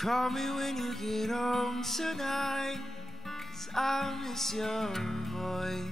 Call me when you get home tonight, cause I miss your voice.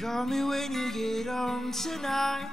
Call me when you get home tonight,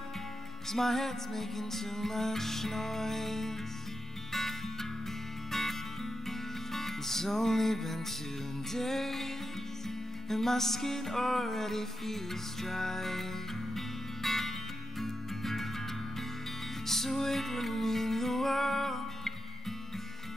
cause my head's making too much noise. It's only been two days, and my skin already feels dry. It would mean the world.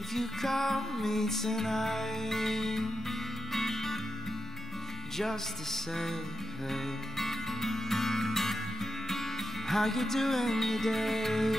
If you call me tonight just to say hey. How you doing today?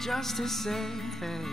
Just to say hey.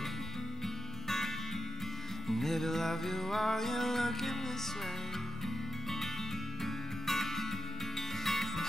Maybe love you while you're looking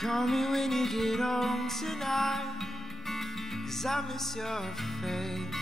Call me when you get home tonight Cause I miss your face.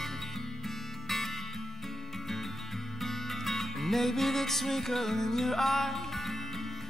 Maybe the twinkle in your eye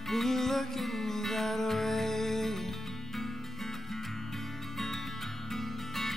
When you look at me that way.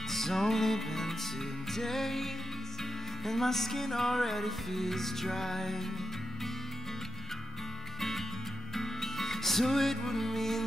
It's only been two days And my skin already feels dry. So it would mean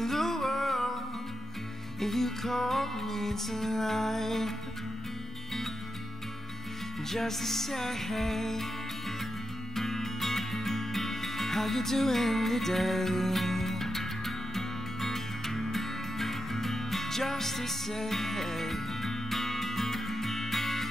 if you called me tonight just to say hey how you doing today just to say hey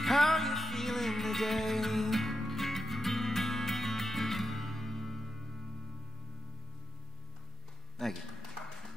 how you feeling today